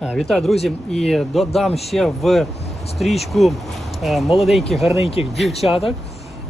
А, Вітаю, друзі! І додам ще в стрічку е, молоденьких, гарненьких дівчаток.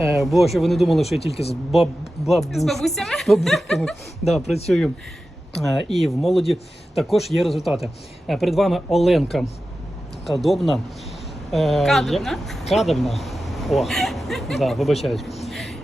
Е, Бо щоб ви не думали, що я тільки з баб, бабусь, З бабусями. бабушками да, працюю. Е, І в молоді також є результати. Е, Перед вами Оленка Кадобна. Е, Кадобна. Кадобна. О, да, вибачаюсь.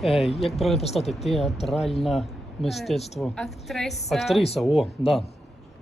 Е, Як правильно поставити? Театральне мистецтво. Актриса Актриса, о, да.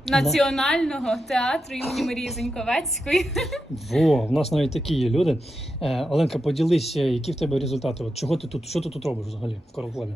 Національного театру імені Марії Зеньковецької. Во, в нас навіть такі є люди. Е, Оленка, поділися, які в тебе результати? От чого ти тут, що ти тут робиш взагалі в Коровклабі?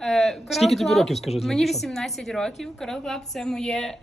Е, Coral Скільки тобі Club- років, скажи, Мені початку? 18 років. Coral Club – це моє.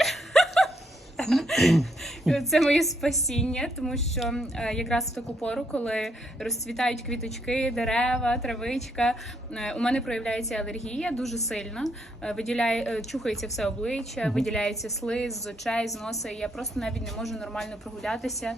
Це моє спасіння, тому що е, якраз в таку пору, коли розцвітають квіточки, дерева, травичка, е, у мене проявляється алергія дуже сильна. Е, Виділяє, чухається все обличчя, виділяється слиз з очей, з носа. І я просто навіть не можу нормально прогулятися,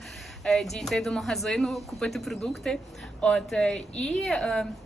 дійти до магазину, купити продукти. От і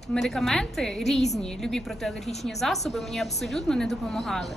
медикаменти різні, любі протиалергічні засоби мені абсолютно не допомагали.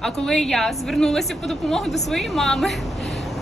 А коли я звернулася по допомогу до своєї мами,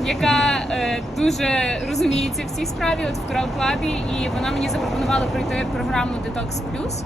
яка е, дуже розуміється в цій справі, от в Club, і вона мені запропонувала пройти програму Detox Plus.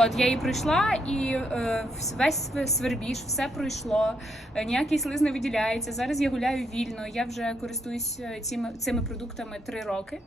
От я її пройшла, і е, весь свербіж, все пройшло. е, Ніякий слиз не виділяється. Зараз я гуляю вільно. Я вже користуюсь е, цими, цими продуктами три роки.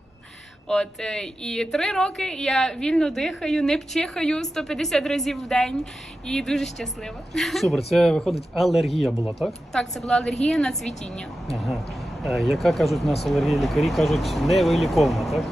От е, і три роки я вільно дихаю, не пчихаю 150 разів в день і дуже щаслива. Супер, це виходить алергія була, так? Так, це була алергія на цвітіння. Ага. Е, Яка кажуть у нас алергія лікарі, кажуть, невиліковна, так?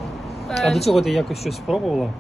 А Е, до цього ти якось щось пробувала?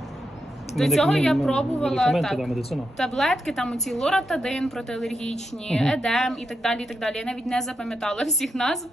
До Медик- цього я м- м- пробувала, медикаменти, так. да, медицину. Таблетки, там оці лоратадин протиалергічні, Мгм. едем і так далі. і так далі. Я навіть не запам'ятала всіх назв.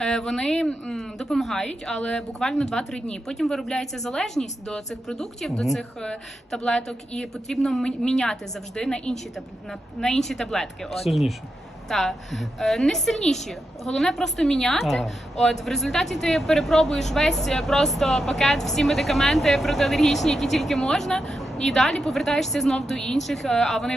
Е, Вони м, допомагають, але буквально 2-3 дні. Потім виробляється залежність до цих продуктів, Мгм. до цих е, таблеток, і потрібно мі- міняти завжди на інші таб... на, на інші таблетки. От Сильніше. Та Е, не сильніші. Головне просто міняти. Ага. От в результаті ти перепробуєш весь е, просто пакет, всі медикаменти протиалергічні, які тільки можна, і далі повертаєшся знов до інших, е, а вони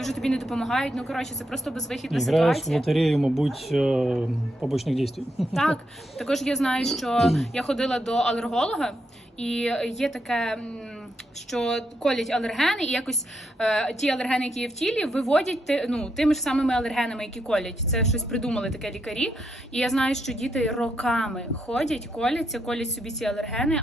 вже тобі не допомагають. Ну коротше, це просто безвихідна І граєш в лотерею, мабуть, е, побочних дій. Так, також я знаю, що я ходила до алерголога, і є таке, м, що колять алергени, і якось е, ті алергени, які є в тілі, виводять ти, ну, тими ж самими алергенами, які колять. Це щось придумали таке лікарі. І я знаю, що діти роками ходять, коляться, колять собі ці алергени,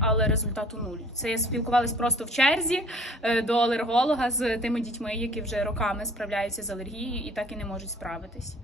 але результату нуль. Це я спілкувалась просто в черзі е, до алерголога з тими дітьми, які вже роками справляються з алергією і так і не можуть справитись.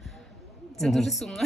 Це Мгм. дуже сумно.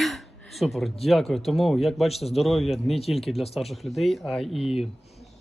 Супер, дякую. Тому, як бачите, здоров'я не тільки для старших людей, а і,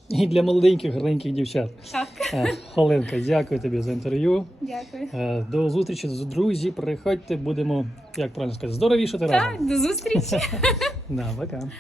і для молоденьких, гарненьких дівчат. Так. Е, Оленка, дякую тобі за інтерв'ю. Дякую. Е, До зустрічі, друзі. Приходьте, будемо, як правильно сказати, здоровішати разом. Так, до зустрічі. Да, пока.